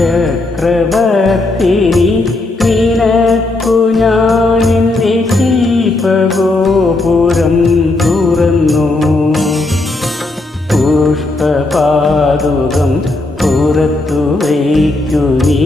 ചക്രവർത്തിനി നിനക്കു ഞാൻ എന്റെ ശില്പഗോപുരം തുറന്നു. പുഷ്പപാതുകം പുറത്തു വയ്ക്കു നീ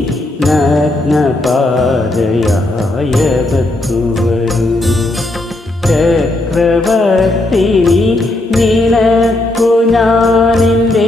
ചക്രവർത്തിനി നിനക്കു ഞാൻ എന്റെ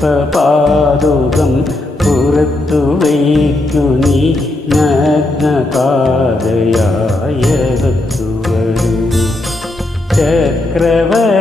പുഷ്പപാതുകം പുറത്തു വയ്ക്കു നീ നഗ്നപാതയായകത്തു വരൂ ചക്രവർത്തിനി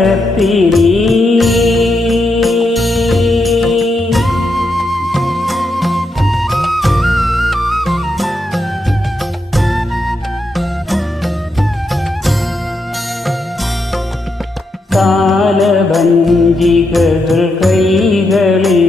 കാലഭഞ്ജികകൾ കൈകളിൽ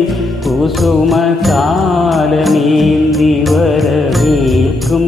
കുസുമ കാലമേന്തി വരവേൽക്കും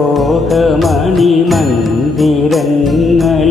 പഞ്ചലോകമണി മന്ദിരങ്ങളിൽ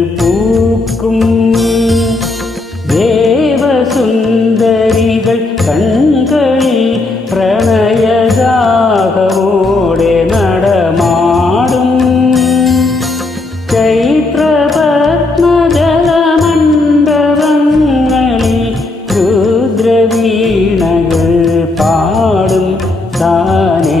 வீணகள் பாடும் தானே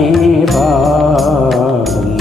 பாடும்.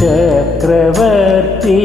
சக்கரவர்த்தி